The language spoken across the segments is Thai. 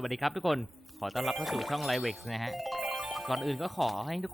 สวัสดีครับทุกคนขอต้อนรับเข้าสู่ช่อง l i v e x นะฮะ ก่อนอื่นก็ขอให้ทุก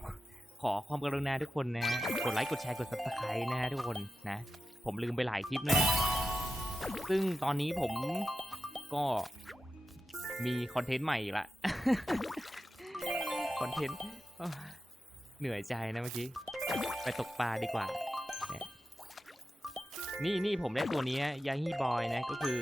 ขอความกรุณาทุกคนนะฮะกดไลค์กดแชร์กด subscribe นะฮะทุกคนนะ ผมลืมไปหลายคลิปนะ ซึ่งตอนนี้ผมก็มีคอนเทนต์ใหม่ละคอนเทนต์เหนื่อยใจนะเมื่อกี้ ไปตกปลาดีกว่า นี่นี่ผมได้ตัวนี้ยาฮีบอยนะก็คือ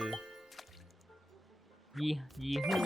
ยียีฮู้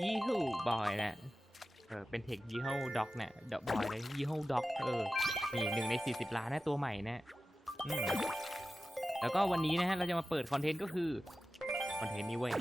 ยีฮู้บอยนะเออเป็นเทคยีฮู้ด็อกเนี่ยดอกบอยเลยยีฮู้ด็อกเออนี่หนึ่งใน 40 ล้านนะตัวใหม่นะอืมแล้วก็วันนี้นะฮะเราจะมาเปิดคอนเทนต์ก็คือคอนเทนต์นี้เว้ย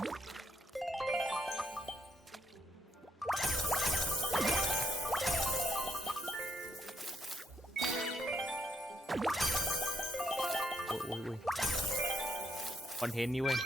คอนเทนต์นี้เว้ย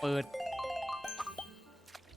เปิด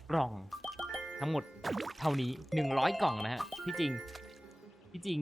กล่องทั้งหมดเท่านี้ 100 กล่องนะฮะที่จริงที่จริง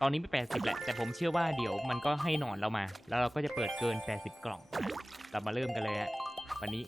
ตอนนี้ไม่80แหละ แต่ผมเชื่อว่าเดี๋ยวมันก็ให้หนอนเรามา แล้วเราก็จะเปิดเกิน 80 กล่อง เรามาเริ่มกันเลยฮะวันนี้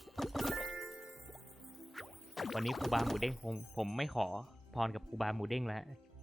วันนี้ครูบาหมูเด้งคงผมไม่ขอพรกับครูบาหมูเด้งแล้ว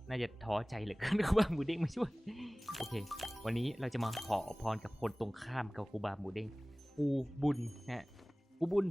น่าจะท้อใจเหลือเกินครูบาหมูเด้งมาช่วยโอเค วันนี้เราจะมาขอพรกับคนตรงข้ามกับครูบาหมูเด้งครูบุญนะฮะครูบุญ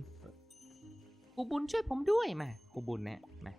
ครูบุญช่วยผมด้วยมาครูบุญนะมา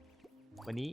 วันนี้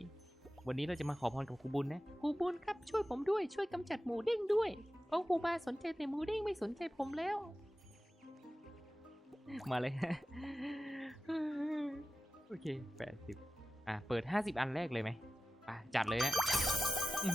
วันนี้เราจะมาขอพรกับครูบุญนะครูบุญครับช่วยผมด้วยช่วยกำจัดหมูเด้งด้วยเพราะครูบาสนใจแต่หมูเด้งไม่สนใจผมแล้ว มาเลยฮะโอเคแปดสิบอะเปิดห้าสิบอันแรกเลยไหมอะจัดเลยนะอ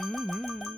ื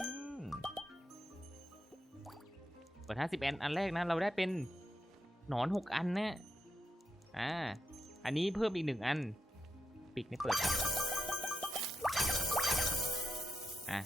เปิดห้สิบอันอันแรกนะ เราได้เป็นหนอนหกอันนะอ่า อันนี้เพิ่มอีกหนึ่งอัน ปิดไม่เปิดอะ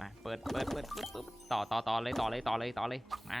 มาเปิดเปิดเปิดเปิดต่อต่อต่อเลยต่อเลยต่อเลยต่อเลยมา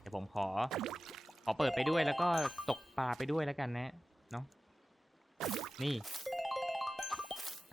เดี๋ยวผมขอ ขอเปิดไปด้วยแล้วก็ตกปลาไปด้วยแล้วกันนะเนาะนี่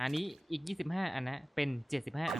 อันนี้อีก 25 อันนะ เป็น 75 อัน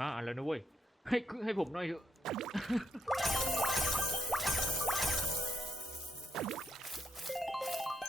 75อันแล้วนะเว้ย ให้ให้ผมหน่อยเถอะ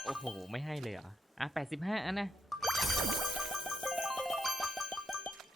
โอ้โห ไม่ให้เลยเหรอ อะ 85 อันนะ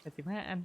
85 อัน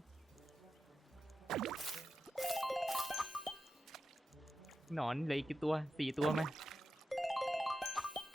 หนอนเหลืออีกกี่ตัวสี่ตัวไหม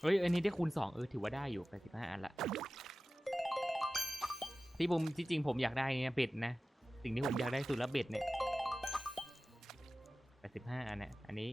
เฮ้ยอันนี้ได้คูณสองเออถือว่าได้อยู่แปดสิบห้าอันละที่ผมที่จริงผมอยากได้เนี่ยเบ็ดนะ สิ่งที่ผมอยากได้สุดแล้วเบ็ดเนี่ยแปดสิบห้าอันนี่ยอันนี้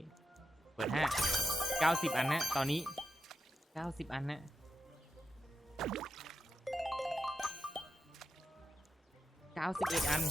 เปิดห้าเก้าสิบอันนะตอนนี้เก้าสิบอันนะเก้าสิบเอ็ดอัน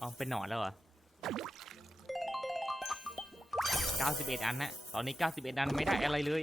อ๋อเป็นหนอนแล้วเหรอ91 อันนะตอนนี้ 91 อันไม่ได้อะไรเลย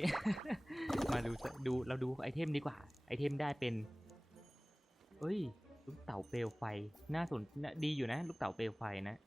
มาดูดูเราดูไอเทมดีกว่า ไอเทมได้เป็นเอ้ย ลูกเต่าเปลวไฟ น่าสนน่าดีอยู่นะ ลูกเต่าเปลวไฟนะ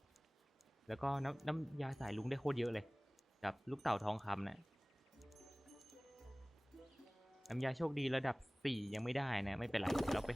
แล้วก็น้ำน้ำยาสายลุงได้โคตรเยอะเลย กับลูกเต่าทองคำนะ น้ำยาโชคดีระดับ 4 ยังไม่ได้นะ ไม่เป็นไรเดี๋ยวเราไป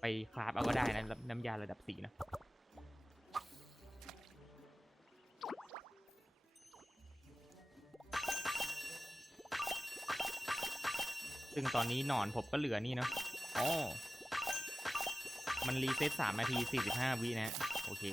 ไปคราฟเอาก็ได้นะ น้ำยาระดับ 4 นะ ซึ่งตอนนี้หนอนผมก็เหลือนี่เนาะอ๋อมันรีเซ็ตสามนาทีสี่สิบห้าวินะโอเค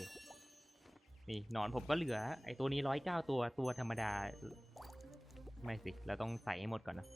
นี่หนอนผมก็เหลือ ไอตัวนี้ร้อยเก้าตัวตัวธรรมดา ไม่สิ เราต้องใส่ให้หมดก่อนนะ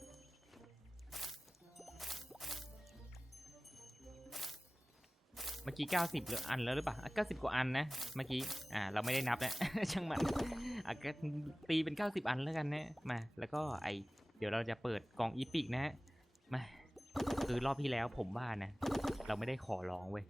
เมื่อกี้เก้าสิบอันแล้วหรือเปล่าเก้าสิบกว่าอันนะ เมื่อกี้ อ่า เราไม่ได้นับนะ ช่างมันอะก็ตีเป็นเก้าสิบอันแล้วกันนะ มา แล้วก็ไอ เดี๋ยวเราจะเปิดกล่องอีพิกนะ ฮะมาคือรอบที่แล้วผมว่านะ เราไม่ได้ขอร้องเว้ย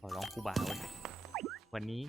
ขอร้องครูบาเว้ยวันนี้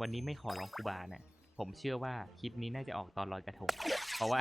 วันนี้ไม่ขอร้องครูบานะผมเชื่อว่าคลิปนี้น่าจะออกตอนลอยกระทง เพราะว่า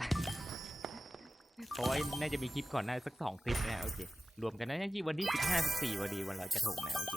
เพราะว่าน่าจะมีคลิปก่อนหน้าสักสองคลิปนะโอเค รวมกันนะที่วันที่สิบห้าสิบสี่วันดีวันลอยกระทงนะโอเค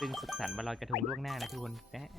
ซึ่งสุขสันต์วันลอยกระทงล่วงหน้านะทุกคนนะ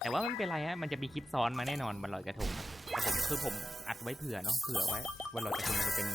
แต่ว่าไม่เป็นไรฮะ มันจะมีคลิปซ้อนมาแน่นอนวันลอยกระทงแต่ผมคือผมอัดไว้เผื่อเนาะ เผื่อไว้วันลอยกระทงมันจะเป็น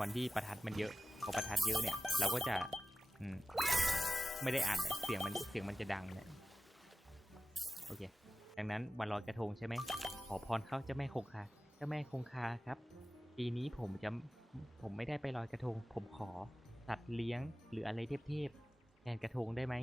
วันที่ประทัดมันเยอะพอประทัดเยอะเนี่ย เราก็จะอืมไม่ได้อัดอะเสียงมันเสียงมันจะดังเนี่ยโอเค ดังนั้นวันลอยกระทงใช่ไหมขอพรเข้าเจ้าแม่คงคาเจ้าแม่คงคาครับ ปีนี้ผมจะผมไม่ได้ไปลอยกระทง ผมขอสัตว์เลี้ยงหรืออะไรเทพๆแทนกระทงได้ไหม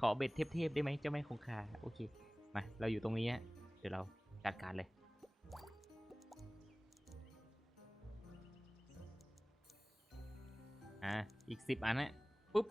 ขอเบ็ดเทพๆได้ไหมเจ้าแม่คงคา โอเค มา เราอยู่ตรงนี้ เดี๋ยวเราจัดการเลย อีกสิบอันนะปุ๊บ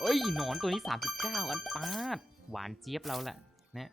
เอ้ยหนอนตัวนี้ 39 อันปาด หวานเจี๊ยบเราแหละนะ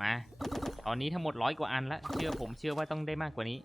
มา ตอนนี้ทั้งหมดร้อยกว่าอันแล้วเชื่อผมเชื่อว่าต้องได้มากกว่านี้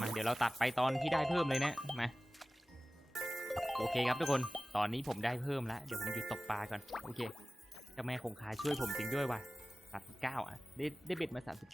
มาเดี๋ยวเราตัดไปตอนที่ได้เพิ่มเลยนะมาโอเคครับทุกคน ตอนนี้ผมได้เพิ่มแล้ว เดี๋ยวผมหยุดตกปลาก่อน โอเคเจ้าแม่คงคาช่วยผมจริงด้วยว่ะสามสิบเก้าอะ ได้ได้เบ็ดมาสามสิบ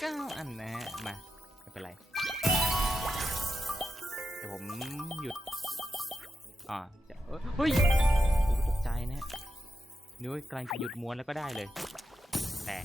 เก้าอันนะฮะมา ไม่เป็นไร เดี๋ยวผมหยุด อ่าจะเฮ้ยโอ้ตกใจนะฮะนึกว่ากลังจะหยุดม้วนแล้วก็ได้เลย แต่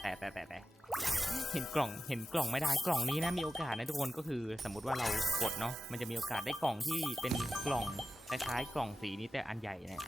แต่แต่แต่แต่เห็นกล่องเห็นกล่องไม่ได้กล่องนี้นะมีโอกาสนะทุกคนก็คือสมมติว่าเรากดเนาะมันจะมีโอกาสได้กล่องที่เป็นกล่อง คล้ายๆกล่องสีนี้แต่อันใหญ่เนี่ย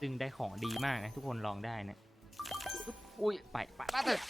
ซึ่งได้ของดีมากนะ ทุกคนลองได้นะอุ๊บอุ้ยไปไปไปเถอะ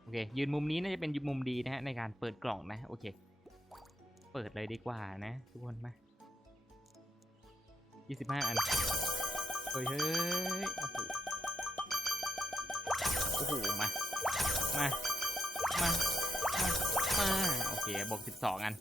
โอเค ยืนมุมนี้น่าจะเป็นยืนมุมดีนะฮะในการเปิดกล่องนะ โอเค เปิดเลยดีกว่านะ ทุกคนมา25 อัน เฮ้ยเฮ้ยโอ้โหโอ้โหมา มา มา มา มาโอ เคบวก12อัน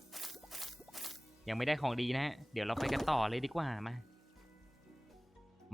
ยังไม่ได้ของดีนะฮะ เดี๋ยวเราไปกันต่อเลยดีกว่ามา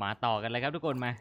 มาต่อกันเลยครับทุกคนมา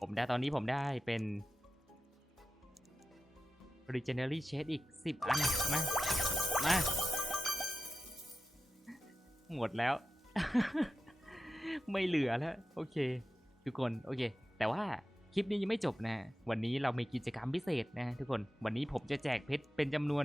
ผมได้ตอนนี้ผมได้เป็น Legendary Shade อีก10อัน มา มา หมดแล้ว ไม่เหลือแล้ว โอเค ทุกคน โอเค แต่ว่าคลิปนี้ยังไม่จบนะ วันนี้เรามีกิจกรรมพิเศษนะทุกคน วันนี้ผมจะแจกเพชรเป็นจำนวน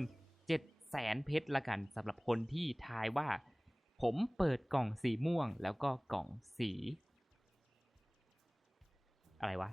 แสนเพชรละกันสำหรับคนที่ทายว่า ผมเปิดกล่องสีม่วง แล้วก็กล่องสี อะไรวะ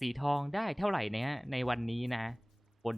สีทองได้เท่าไหร่นะฮะในวันนี้นะบน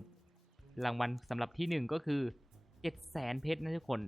รางวัลสำหรับที่หนึ่งก็คือเจ็ดแสนเพชรนะทุกคน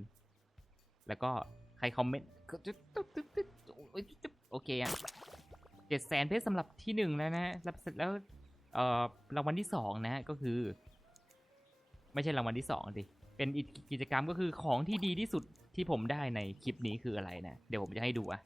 แล้วก็ใครคอมเมนต์โอเคอะเจ็ดแสนเพชรสำหรับที่หนึ่งแล้วนะแล้วเสร็จแล้วเอ่อรางวัลที่สองนะก็คือ ไม่ใช่รางวัลที่สองดิ เป็นกกิจกรรมก็คือของที่ดีที่สุดที่ผมได้ในคลิปนี้คืออะไรนะ เดี๋ยวผมจะให้ดูอะ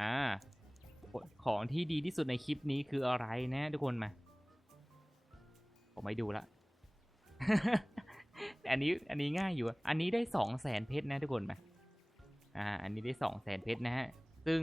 อ่า ของที่ดีที่สุดในคลิปนี้คืออะไรนะทุกคนมา ผมไม่ดูละ อันนี้อันนี้ง่ายอยู่ อันนี้ได้สองแสนเพชรนะทุกคนมา อ่า อันนี้ได้สองแสนเพชรนะฮะ ซึ่ง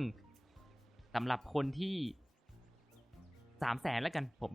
สำหรับคนที่ สามแสนแล้วกันผม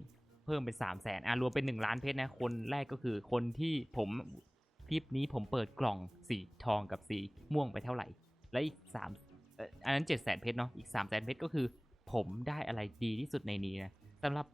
เพิ่มเป็นสามแสนอ่ารวมเป็นหนึ่งล้านเพชรนะ คนแรกก็คือคนที่ผมคลิปนี้ผมเปิดกล่องสีทองกับสีม่วงไปเท่าไหร่ และอีกสามเออนนั้นเจ็ดแสนเพชรเนาะอีกสามแสนเพชรก็คือ ผมได้อะไรดีที่สุดในนี้นะสำหรับ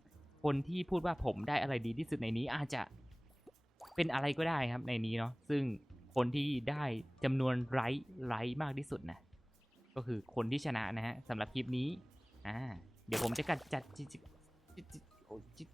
คนที่พูดว่าผมได้อะไรดีที่สุดในนี้อาจจะเป็นอะไรก็ได้ครับในนี้เนาะซึ่งคนที่ได้จำนวนไลค์ไลค์มากที่สุดนะก็คือคนที่ชนะนะฮะสำหรับคลิปนี้อ่าเดี๋ยวผมจะกัดจัดจิ โอ้จิ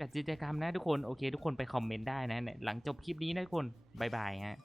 จัดกิจกรรมนะทุกคนโอเค ทุกคนไปคอมเมนต์ได้นะเนี่ยหลังจบคลิปนี้นะทุกคนบายบายฮะ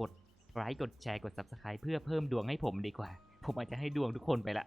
กดไลค์กดแชร์กด subscribe เพื่อเพิ่มดวงให้ผมดีกว่า ผมอาจจะให้ดวงทุกคนไปละ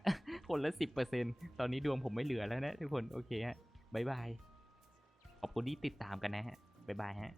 คนละสิบเปอร์เซ็นตอนนี้ดวงผมไม่เหลือแล้วนะทุกคนโอเคฮะบายบายขอบคุณที่ติดตามกันนะฮะบายบายฮะ